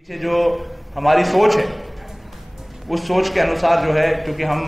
पीछे जो हमारी सोच है उस सोच के अनुसार जो है क्योंकि हम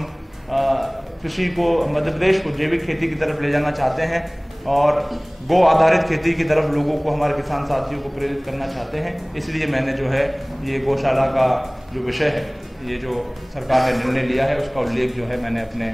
कृषि को मध्य प्रदेश को जैविक खेती की तरफ़ ले जाना चाहते हैं और गो आधारित खेती की तरफ़ लोगों को हमारे किसान साथियों को प्रेरित करना चाहते हैं। इसलिए मैंने जो है ये गौशाला का जो विषय है ये जो सरकार ने निर्णय लिया है उसका उल्लेख जो है मैंने अपने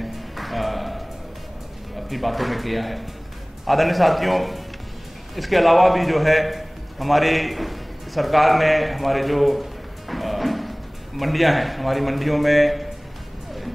आ, अपनी बातों में किया है। आदरणीय साथियों इसके अलावा भी जो है हमारी सरकार ने हमारे जो मंडियाँ हैं, हमारी मंडियों में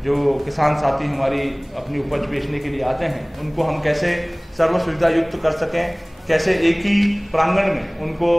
जो किसान साथी हमारी अपनी उपज बेचने के लिए आते हैं, उनको हम कैसे सर्व सुविधा युक्त कर सकें, कैसे एक ही प्रांगण में उनको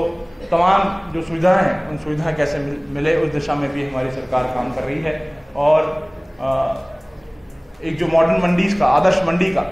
तमाम जो सुविधाएँ हैं, उन सुविधाएँ कैसे मिले उस दिशा में भी हमारी सरकार काम कर रही है। और एक जो मॉडर्न मंडीज का आदर्श मंडी का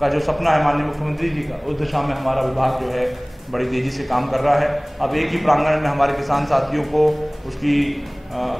का जो सपना है माननीय मुख्यमंत्री जी का, उस दिशा में हमारा विभाग जो है बड़ी तेज़ी से काम कर रहा है। अब एक ही प्रांगण में हमारे किसान साथियों को उसकी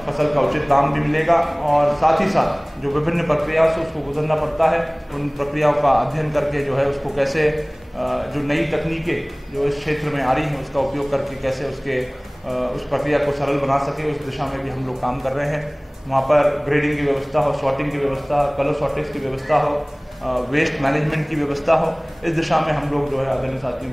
फ़सल का उचित दाम भी मिलेगा और साथ ही साथ जो विभिन्न प्रक्रियाओं से उसको गुजरना पड़ता है, उन प्रक्रियाओं का अध्ययन करके जो है उसको कैसे जो नई तकनीकें जो इस क्षेत्र में आ रही हैं, उसका उपयोग करके कैसे उसके उस प्रक्रिया को सरल बना सके, उस दिशा में भी हम लोग काम कर रहे हैं। वहाँ पर ग्रेडिंग की व्यवस्था हो शॉर्टिंग की व्यवस्था, कलर शॉर्टेज की व्यवस्था हो वेस्ट मैनेजमेंट की व्यवस्था हो, इस दिशा में हम लोग जो है आदरणीय साथियों,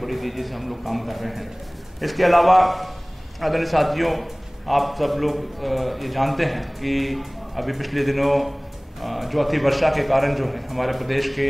बड़ी तेज़ी से हम लोग काम कर रहे हैं। इसके अलावा, आदरणीय साथियों, आप सब लोग ये जानते हैं कि अभी पिछले दिनों जो अति वर्षा के कारण जो है, हमारे प्रदेश के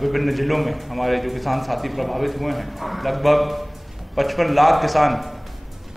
विभिन्न जिलों में हमारे जो किसान साथी प्रभावित हुए हैं, लगभग पचपन लाख किसान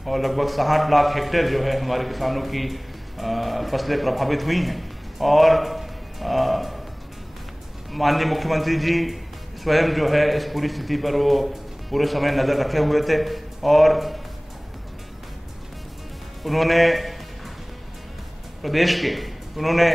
और लगभग साठ लाख हेक्टेयर जो है हमारे किसानों की फ़सलें प्रभावित हुई हैं। और माननीय मुख्यमंत्री जी स्वयं जो है इस पूरी स्थिति पर वो पूरे समय नज़र रखे हुए थे और उन्होंने प्रदेश के, उन्होंने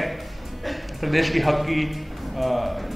प्रदेश की हक की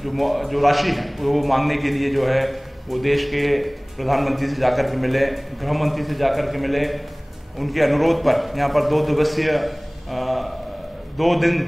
जो जो राशि है, वो मांगने के लिए जो है वो देश के प्रधानमंत्री से जाकर के मिले गृह मंत्री से जाकर के मिले। उनके अनुरोध पर यहाँ पर दो दिवसीय दो दिन,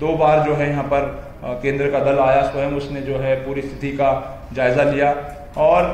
दो बार जो है यहाँ पर केंद्र का दल आया स्वयं उसने जो है पूरी स्थिति का जायज़ा लिया और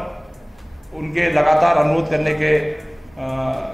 उनके लगातार अनुरोध करने के आ,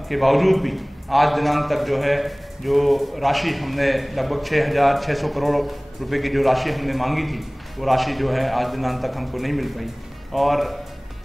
के बावजूद भी आज दिनांक तक जो है जो राशि हमने लगभग छः हज़ार छः सौ करोड़ रुपए की जो राशि हमने मांगी थी वो राशि जो है आज दिनांक तक हमको नहीं मिल पाई। और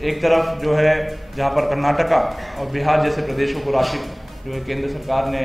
एक तरफ़ जो है जहाँ पर कर्नाटका और बिहार जैसे प्रदेशों को राशि जो है केंद्र सरकार ने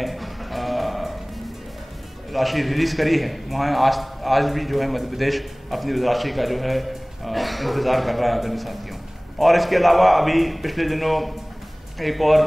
राशि रिलीज़ करी है वहाँ आज आज भी जो है मध्य प्रदेश अपनी राशि का जो है इंतज़ार कर रहा है आदरणीय साथियों। और इसके अलावा अभी पिछले दिनों एक और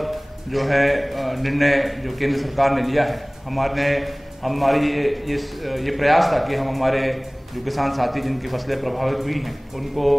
जो है निर्णय जो केंद्र सरकार ने लिया है हमारे हमारी ये ये ये प्रयास था कि हम हमारे जो किसान साथी जिनकी फ़सलें प्रभावित हुई हैं उनको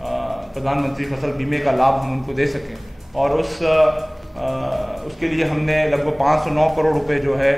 प्रधानमंत्री फ़सल बीमे का लाभ हम उनको दे सकें। और उस आ, उसके लिए हमने लगभग 509 करोड़ रुपए जो है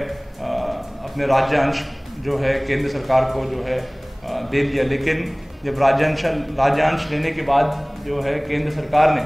अपने राज्यांश जो है केंद्र सरकार को जो है दे दिया। लेकिन जब राज्यांश राज्यांश लेने के बाद जो है केंद्र सरकार ने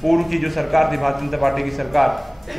पूर्व की जो सरकार थी भारतीय जनता पार्टी की सरकार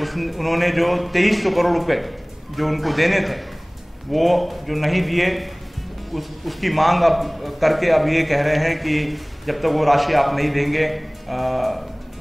उस उन्होंने जो तेईस सौ करोड़ रुपए जो उनको देने थे वो जो नहीं दिए उस उसकी मांग अब करके अब ये कह रहे हैं कि जब तक वो राशि आप नहीं देंगे आ,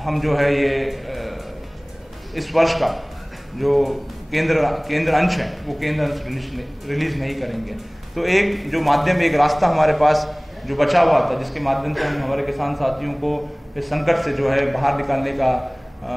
हम जो है ये आ, इस वर्ष का जो केंद्र केंद्र अंश है वो केंद्र अंश रिलीज़ रिलीज़ नहीं करेंगे। तो एक जो माध्यम एक रास्ता हमारे पास जो बचा हुआ था जिसके माध्यम से हम हमारे किसान साथियों को इस संकट से जो है बाहर निकालने का आ,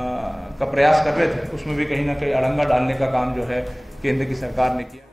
का प्रयास कर रहे थे उसमें भी कहीं ना कहीं अड़ंगा डालने का काम जो है केंद्र की सरकार ने किया।